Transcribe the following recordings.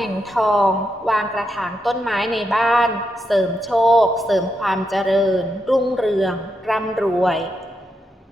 แหน่งทอง วางกระถางต้นไม้ในบ้าน เสริมโชค เสริมความเจริญ รุ่งเรือง ร่ำรวย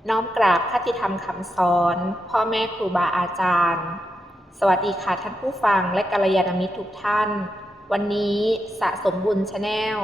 น้อมกราบคติธรรมคำสอน พ่อแม่ครูบาอาจารย์ สวัสดีค่ะท่านผู้ฟังและกัลยาณมิตรทุกท่าน วันนี้สะสมบุญชาแนล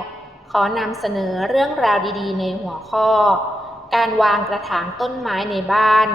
ขอนำเสนอเรื่องราวดีๆ ในหัวข้อ การวางกระถางต้นไม้ในบ้าน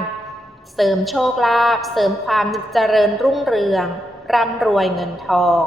เสริมโชคลาภเสริมความเจริญรุ่งเรือง ร่ำรวยเงินทอง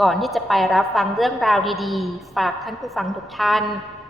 ก่อนที่จะไปรับฟังเรื่องราวดีๆ ฝากท่านผู้ฟังทุกท่าน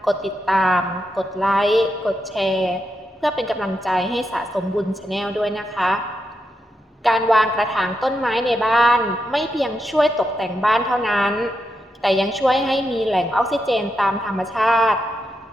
กดติดตาม กดไลค์ กดแชร์ เพื่อเป็นกำลังใจให้สะสมบุญชาแนลด้วยนะคะ การวางกระถางต้นไม้ในบ้าน ไม่เพียงช่วยตกแต่งบ้านเท่านั้น แต่ยังช่วยให้มีแหล่งออกซิเจนตามธรรมชาติ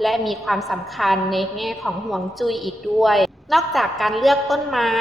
และมีความสำคัญในแง่ของห่วงจุ้ยอีกด้วย นอกจากการเลือกต้นไม้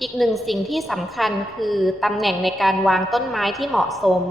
อีกหนึ่งสิ่งที่สำคัญคือตำแหน่งในการวางต้นไม้ที่เหมาะสม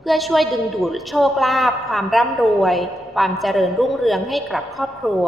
เพื่อช่วยดึงดูดโชคลาภความร่ำรวย ความเจริญรุ่งเรืองให้กับครอบครัว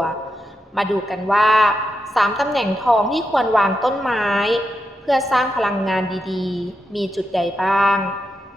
มาดูกันว่าสามตำแหน่งทองที่ควรวางต้นไม้ เพื่อสร้างพลังงานดีๆ มีจุดใดบ้าง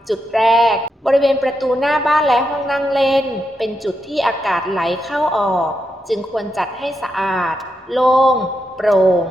จุดแรก บริเวณประตูหน้าบ้านและห้องนั่งเล่น เป็นจุดที่อากาศไหลเข้าออก จึงควรจัดให้สะอาด โล่ง โปร่ง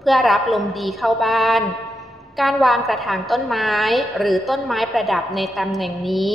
เพื่อรับลมดีเข้าบ้าน การวางกระถางต้นไม้หรือต้นไม้ประดับในตำแหน่งนี้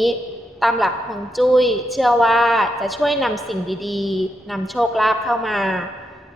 ตามหลักฮวงจุ้ย เชื่อว่าจะช่วยนำสิ่งดีๆนำโชคลาภเข้ามา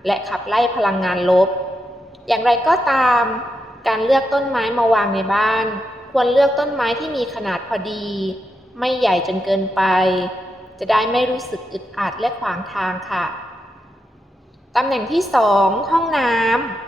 และขับไล่พลังงานลบ อย่างไรก็ตาม การเลือกต้นไม้มาวางในบ้าน ควรเลือกต้นไม้ที่มีขนาดพอดี ไม่ใหญ่จนเกินไป จะได้ไม่รู้สึกอึดอัดและขวางทางค่ะตำแหน่งที่ 2 ห้องน้ำ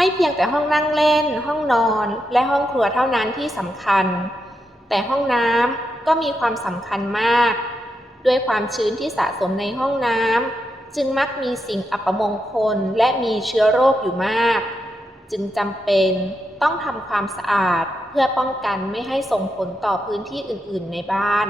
ไม่เพียงแต่ห้องนั่งเล่น ห้องนอนและห้องครัวเท่านั้นที่สำคัญ แต่ห้องน้ำก็มีความสำคัญมาก ด้วยความชื้นที่สะสมในห้องน้ำจึงมักมีสิ่งอัปมงคลและมีเชื้อโรคอยู่มาก จึงจำเป็นต้องทำความสะอาดเพื่อป้องกันไม่ให้ส่งผลต่อพื้นที่อื่นๆในบ้าน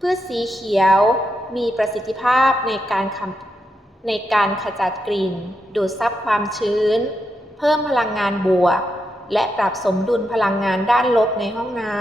พืชสีเขียวมีประสิทธิภาพในการในการขจัดกลิ่น ดูดซับความชื้น เพิ่มพลังงานบวก และปรับสมดุลพลังงานด้านลบในห้องน้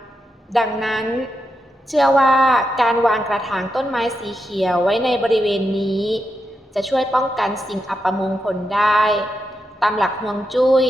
ำดังนั้นเชื่อว่าการวางกระถางต้นไม้สีเขียวไว้ในบริเวณนี้ จะช่วยป้องกันสิ่งอัปมงคลได้ ตามหลักฮวงจุ้ย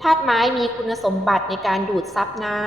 ธาตุไม้มีคุณสมบัติในการดูดซับน้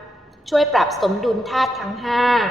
ำช่วยปรับสมดุลธาตุทั้ง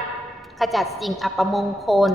5 ขจัดสิ่งอัปมงคล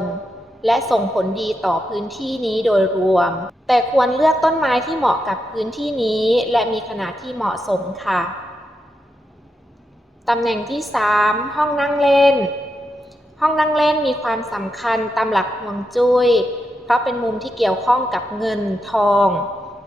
และส่งผลดีต่อพื้นที่นี้โดยรวม แต่ควรเลือกต้นไม้ที่เหมาะกับพื้นที่นี้ และมีขนาดที่เหมาะสมค่ะ ตำแหน่งที่ 3 ห้องนั่งเล่น ห้องนั่งเล่นมีความสำคัญตามหลักฮวงจุ้ย เพราะเป็นมุมที่เกี่ยวข้องกับเงินทอง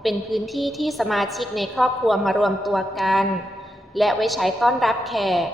เป็นพื้นที่ที่สมาชิกในครอบครัวมารวมตัวกัน และไว้ใช้ต้อนรับแขก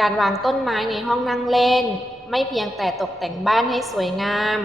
การวางต้นไม้ในห้องนั่งเล่น ไม่เพียงแต่ตกแต่งบ้านให้สวยงาม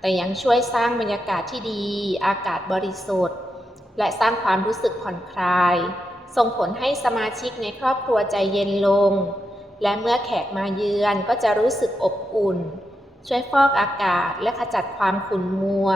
แต่ยังช่วยสร้างบรรยากาศที่ดี อากาศบริสุทธิ์ และสร้างความรู้สึกผ่อนคลาย ส่งผลให้สมาชิกในครอบครัวใจเย็นลง และเมื่อแขกมาเยือนก็จะรู้สึกอบอุ่น ช่วยฟอกอากาศและขจัดความขุ่นมัว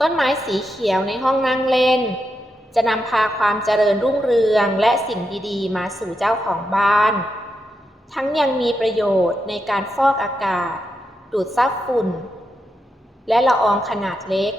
ต้นไม้สีเขียวในห้องนั่งเล่น จะนำพาความเจริญรุ่งเรืองและสิ่งดีๆ มาสู่เจ้าของบ้าน ทั้งยังมีประโยชน์ในการฟอกอากาศ ดูดซับฝุ่น และละอองขนาดเล็ก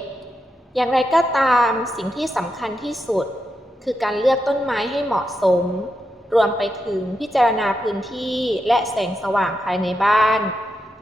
อย่างไรก็ตามสิ่งที่สำคัญที่สุด คือการเลือกต้นไม้ให้เหมาะสม รวมไปถึงพิจารณาพื้นที่และแสงสว่างภายในบ้าน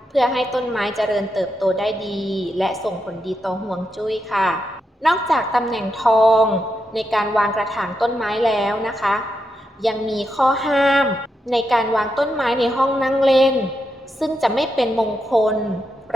เพื่อให้ต้นไม้เจริญเติบโตได้ดี และส่งผลดีต่อห่วงจุ้ยค่ะ นอกจากตำแหน่งทองในการวางกระถางต้นไม้แล้วนะคะ ยังมีข้อห้าม ในการวางต้นไม้ในห้องนั่งเล่น ซึ่งจะไม่เป็นมงคล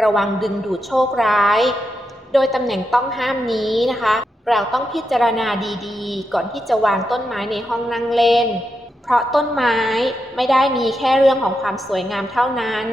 ระวังดึงดูดโชคร้าย โดยตำแหน่งต้องห้ามนี้นะคะ เราต้องพิจารณาดีๆ ก่อนที่จะวางต้นไม้ในห้องนั่งเล่น เพราะต้นไม้ไม่ได้มีแค่เรื่องของความสวยงามเท่านั้น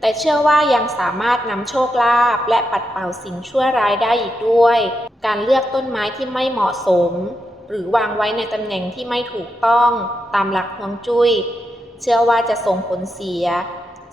แต่เชื่อว่ายังสามารถนำโชคลาภและปัดเป่าสิ่งชั่วร้ายได้อีกด้วย การเลือกต้นไม้ที่ไม่เหมาะสม หรือวางไว้ในตำแหน่งที่ไม่ถูกต้องตามหลักฮวงจุ้ย เชื่อว่าจะส่งผลเสีย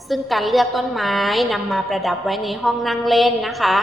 ซึ่งการเลือกต้นไม้นำมาประดับไว้ในห้องนั่งเล่นนะคะ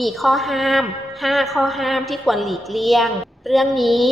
มีข้อห้าม 5 ข้อห้ามที่ควรหลีกเลี่ยง เรื่องนี้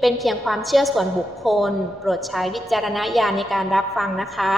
เป็นเพียงความเชื่อส่วนบุคคล โปรดใช้วิจารณญาณในการรับฟังนะคะ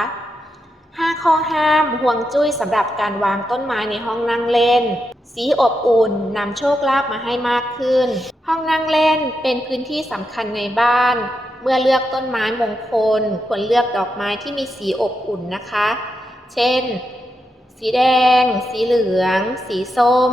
5 ข้อห้ามห่วงจุ้ยสำหรับการวางต้นไม้ในห้องนั่งเล่น สีอบอุ่นนำโชคลาภมาให้มากขึ้น ห้องนั่งเล่นเป็นพื้นที่สำคัญในบ้าน เมื่อเลือกต้นไม้มงคล ควรเลือกดอกไม้ที่มีสีอบอุ่นนะคะ เช่น สีแดง สีเหลือง สีส้ม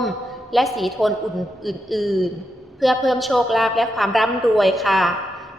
และสีโทนอุ่นอื่น ๆ เพื่อเพิ่มโชคลาภและความร่ำรวยค่ะ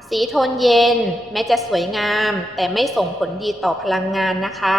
สีโทนเย็น แม้จะสวยงาม แต่ไม่ส่งผลดีต่อพลังงานนะคะ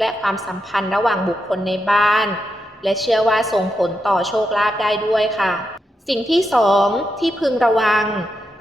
และความสัมพันธ์ระหว่างบุคคลในบ้าน และเชื่อว่าส่งผลต่อโชคลาภได้ด้วยค่ะ สิ่งที่สองที่พึงระวัง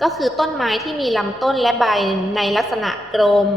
ก็คือต้นไม้ที่มีลำต้นและใบในลักษณะกลม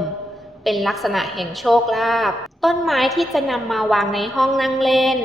เป็นลักษณะแห่งโชคลาภต้นไม้ที่จะนำมาวางในห้องนั่งเล่น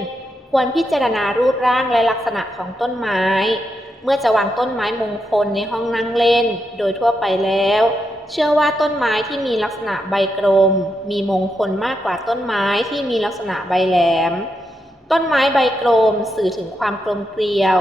ควรพิจารณารูปร่างและลักษณะของต้นไม้ เมื่อจะวางต้นไม้มงคลในห้องนั่งเล่น โดยทั่วไปแล้ว เชื่อว่าต้นไม้ที่มีลักษณะใบกลม มีมงคลมากกว่าต้นไม้ที่มีลักษณะใบแหลม ต้นไม้ใบกลมสื่อถึงความกลมเกลียว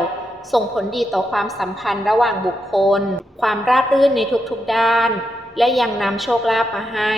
ส่งผลดีต่อความสัมพันธ์ระหว่างบุคคล ความราบรื่นในทุกๆด้าน และยังนำโชคลาภมาให้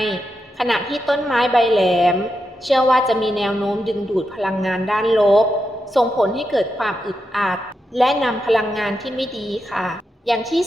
ขณะที่ต้นไม้ใบแหลม เชื่อว่าจะมีแนวโน้มดึงดูดพลังงานด้านลบ ส่งผลให้เกิดความอึดอัดและนำพลังงานที่ไม่ดีค่ะ อย่างที่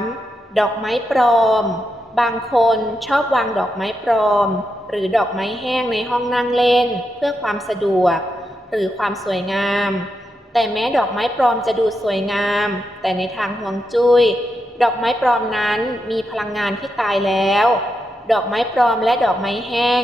3. ดอกไม้ปลอม บางคนชอบวางดอกไม้ปลอม หรือดอกไม้แห้งในห้องนั่งเล่น เพื่อความสะดวก หรือความสวยงาม แต่แม้ดอกไม้ปลอมจะดูสวยงาม แต่ในทางห่วงจุย้ย ดอกไม้ปลอมนั้นมีพลังงานที่ตายแล้ว ดอกไม้ปลอมและดอกไม้แห้ง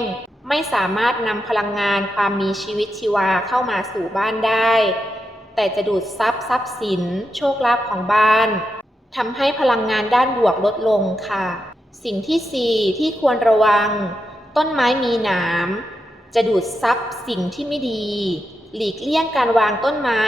ไม่สามารถนำพลังงานความมีชีวิตชีวาเข้ามาสู่บ้านได้ แต่จะดูดซับทรัพย์สิน โชคลาภของบ้านทำให้พลังงานด้านบวกลดลงค่ะ สิ่งที่ 4 ที่ควรระวัง ต้นไม้มีหนามจะดูดซับสิ่งที่ไม่ดี หลีกเลี่ยงการวางต้นไม้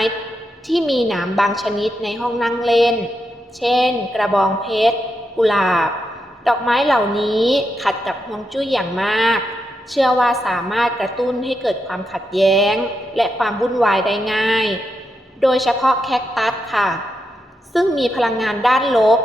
ที่มีหนามบางชนิดในห้องนั่งเล่น เช่น กระบองเพชร กุหลาบ ดอกไม้เหล่านี้ขัดกับฮวงจุ้ยอย่างมาก เชื่อว่าสามารถกระตุ้นให้เกิดความขัดแย้ง และความวุ่นวายได้ง่าย โดยเฉพาะแคคตัสค่ะ ซึ่งมีพลังงานด้านลบ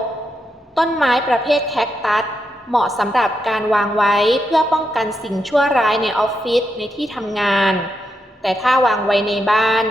ต้นไม้ประเภทแคคตัสเหมาะสำหรับการวางไว้เพื่อป้องกันสิ่งชั่วร้ายในออฟฟิศในที่ทำงาน แต่ถ้าวางไว้ในบ้าน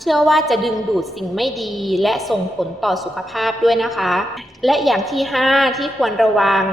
เชื่อว่าจะดึงดูดสิ่งไม่ดีและส่งผลต่อสุขภาพด้วยนะคะ และอย่างที่ 5 ที่ควรระวัง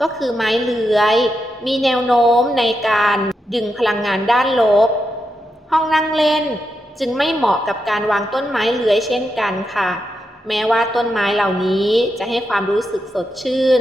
ก็คือไม้เลื้อยมีแนวโน้มในการดึงพลังงานด้านลบ ห้องนั่งเล่นจึงไม่เหมาะกับการวางต้นไม้เลื้อยเช่นกันค่ะ แม้ว่าต้นไม้เหล่านี้จะให้ความรู้สึกสดชื่น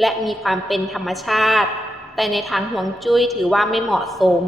และมีความเป็นธรรมชาติ แต่ในทางห่วงจุ้ยถือว่าไม่เหมาะสม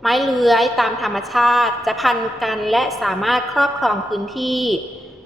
ไม้เลื้อยตามธรรมชาติจะพันกันและสามารถครอบครองพื้นที่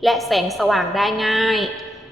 และแสงสว่างได้ง่าย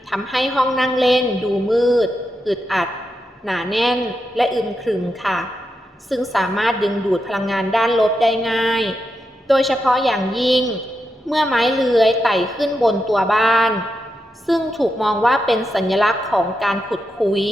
ทำให้ห้องนั่งเล่นดูมืด อึดอัด หนาแน่นและอึมครึมค่ะ ซึ่งสามารถดึงดูดพลังงานด้านลบได้ง่าย โดยเฉพาะอย่างยิ่ง เมื่อไม้เลื้อยไต่ขึ้นบนตัวบ้าน ซึ่งถูกมองว่าเป็นสัญลักษณ์ของการขุดคุย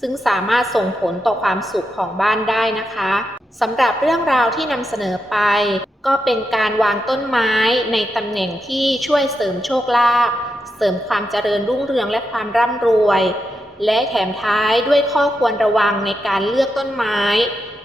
ซึ่งสามารถส่งผลต่อความสุขของบ้านได้นะคะสำหรับเรื่องราวที่นำเสนอไป ก็เป็นการวางต้นไม้ในตำแหน่งที่ช่วยเสริมโชคลาภเสริมความเจริญรุ่งเรืองและความร่ำรวย และแถมท้ายด้วยข้อควรระวังในการเลือกต้นไม้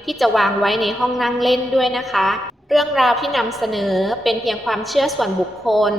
ที่จะวางไว้ในห้องนั่งเล่นด้วยนะคะ เรื่องราวที่นำเสนอเป็นเพียงความเชื่อส่วนบุคคล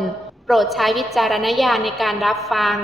โปรดใช้วิจารณญาณในการรับฟัง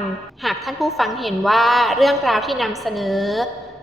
หากท่านผู้ฟังเห็นว่าเรื่องราวที่นำเสนอ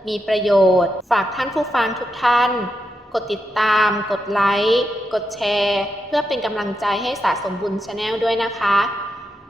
มีประโยชน์ ฝากท่านผู้ฟังทุกท่าน กดติดตาม กดไลค์ กดแชร์ เพื่อเป็นกำลังใจให้สะสมบุญชาแนลด้วยนะคะ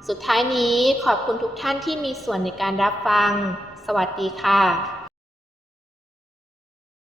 สุดท้ายนี้ขอบคุณทุกท่านที่มีส่วนในการรับฟัง สวัสดีค่ะ